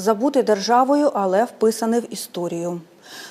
Забутий державою, але вписаний в історію.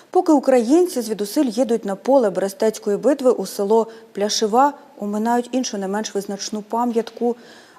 Поки українці звідусиль їдуть на поле Берестецької битви у село Пляшива, оминають іншу не менш визначну пам'ятку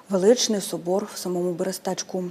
величний собор в самому Берестечку.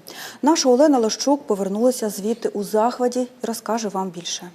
Наша Олена Лощук повернулася звідти у захваті і розкаже вам більше.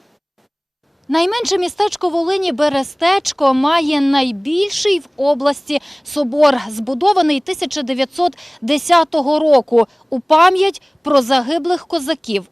Найменше містечко Волині Берестечко має найбільший в області собор, збудований 1910 року у пам'ять про загиблих козаків.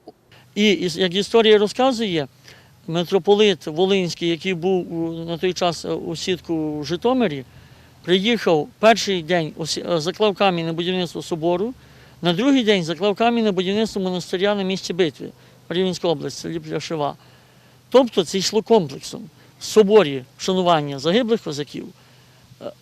І як історія розказує, митрополит Волинський, який був на той час у сітку в Житомирі, приїхав перший день е, заклав камінь на будівництво собору, на другий день заклав камінь на будівництво монастиря на місці битви Рівненська область, селі Пляшева. Тобто це йшло комплексом. В соборі вшанування загиблих козаків,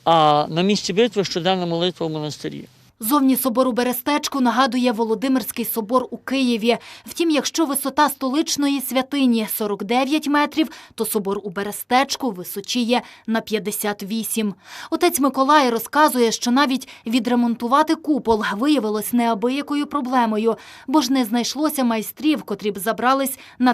а на місці битви щоденна молитва в монастирі. Зовні собору Берестечку нагадує Володимирський собор у Києві. Втім, якщо висота столичної святині 49 метрів, то собор у Берестечку височіє на 58. Отець Миколай розказує, що навіть відремонтувати купол виявилось неабиякою проблемою, бо ж не знайшлося майстрів, котрі б забрались на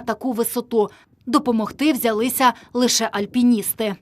таку висоту. Допомогти взялися лише альпіністи.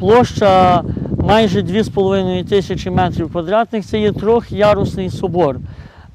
Площа майже 2,5 тисячі метрів квадратних. Це є трьохярусний собор,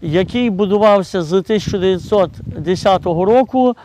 який будувався з 1910 року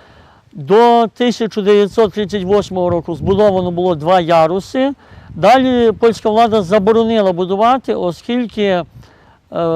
до 1938 року. Збудовано було два яруси. Далі польська влада заборонила будувати, оскільки е,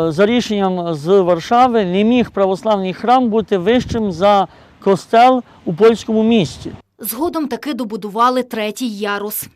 за рішенням з Варшави не міг православний храм бути вищим за костел у польському місті. Згодом таки добудували третій ярус.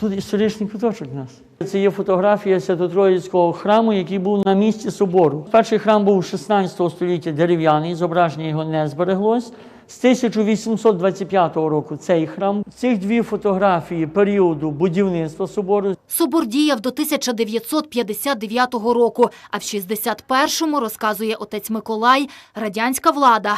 Тут історичний куточок у нас. Це є фотографія Свято-Троїцького храму, який був на місці собору. Перший храм був 16 століття дерев'яний, зображення його не збереглось. З 1825 року цей храм. Цих дві фотографії періоду будівництва собору Собор діяв до 1959 року, а в 61-му, розказує отець Миколай, радянська влада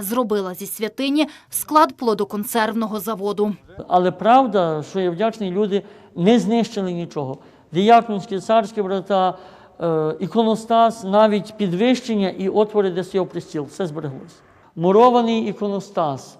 зробила зі святині склад плодоконсервного заводу. Але правда, що я вдячний, люди не знищили нічого. Діяконські, царські брата, е, іконостас, навіть підвищення і отвори, де стояв пристіл, все збереглося. Мурований іконостас.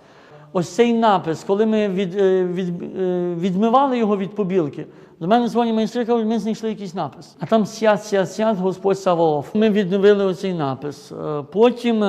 Ось цей напис, коли ми від, е, від, е, відмивали його від побілки, до мене дзвонять майстри, кажуть, ми знайшли якийсь напис. А там свят, свят, свят, Господь Саваоф. Ми відновили оцей напис. Е, Потім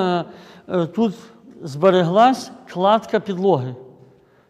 тут збереглась кладка підлоги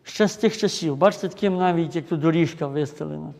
ще з тих часів. Бачите, таким навіть як тут доріжка вистелена.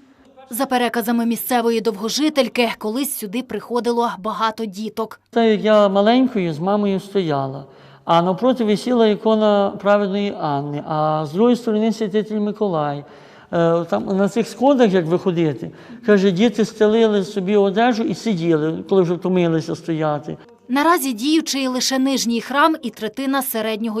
За переказами місцевої довгожительки, колись сюди приходило багато діток. Я маленькою з мамою стояла, а навпроти висіла ікона праведної Анни, а з другої сторони святитель Миколай. Е, Там на цих сходах, як виходити, каже, діти стелили собі одежу і сиділи, коли вже втомилися стояти. Наразі діючий лише нижній храм і третина середнього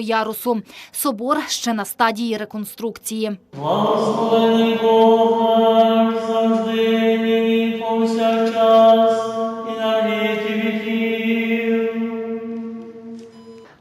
ярусу. Собор ще на стадії реконструкції. Благословений Бог завжди, нині повсякчас і на віки віків.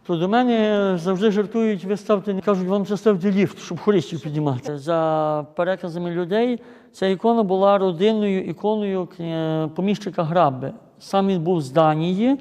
То до мене завжди жартують, ви ставте, кажуть, вам це ставте ліфт, щоб хористів піднімати. За переказами людей, ця ікона була родинною іконою поміщика Грабби. Сам він був з Данії,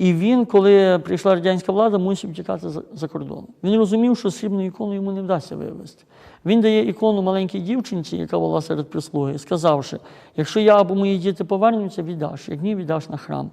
і він, коли прийшла радянська влада, мусив тікати за, кордон. Він розумів, що срібну ікону йому не вдасться вивезти. Він дає ікону маленькій дівчинці, яка була серед прислуги, сказавши, якщо я або мої діти повернуться, віддаш, як ні, віддаш на храм.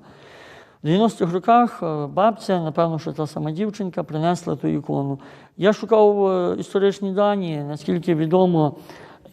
В 90-х роках е, бабця, напевно, що та сама дівчинка, принесла ту ікону. Я шукав е, історичні дані, наскільки відомо,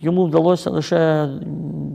йому вдалося лише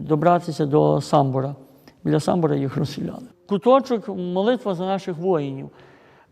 добратися до Самбора. Біля Самбора їх розстріляли. Куточок молитва за наших воїнів.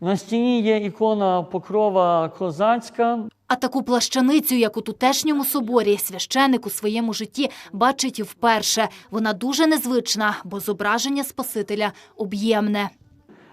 На стіні є ікона покрова козацька. А таку плащаницю, як у тутешньому соборі, священик у своєму житті бачить вперше. Вона дуже незвична, бо зображення Спасителя об'ємне.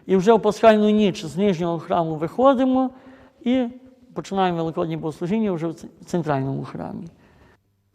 І вже в пасхальну ніч з нижнього храму виходимо і починаємо великодні богослужіння вже в центральному храмі.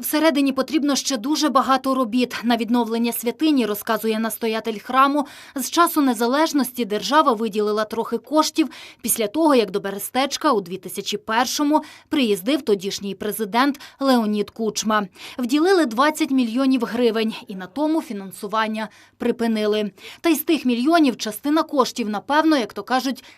Всередині потрібно ще дуже багато робіт. На відновлення святині, розказує настоятель храму, з часу незалежності держава виділила трохи коштів після того, як до Берестечка у 2001-му приїздив тодішній президент Леонід Кучма. Вділили 20 мільйонів гривень і на тому фінансування припинили. Та й з тих мільйонів частина коштів, напевно, як то кажуть,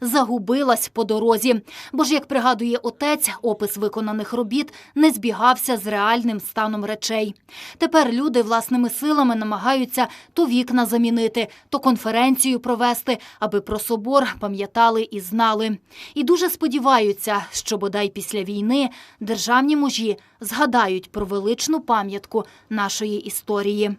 загубилась по дорозі. Бо ж, як пригадує отець, опис виконаних робіт не збігався з реальним станом речей. Тепер люди власними силами намагаються то вікна замінити, то конференцію провести, аби про собор пам'ятали і знали. І дуже сподіваються, що бодай після війни державні мужі згадають про величну пам'ятку нашої історії.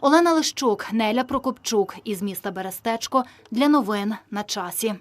Олена Лищук, Неля Прокопчук із міста Берестечко для новин на часі.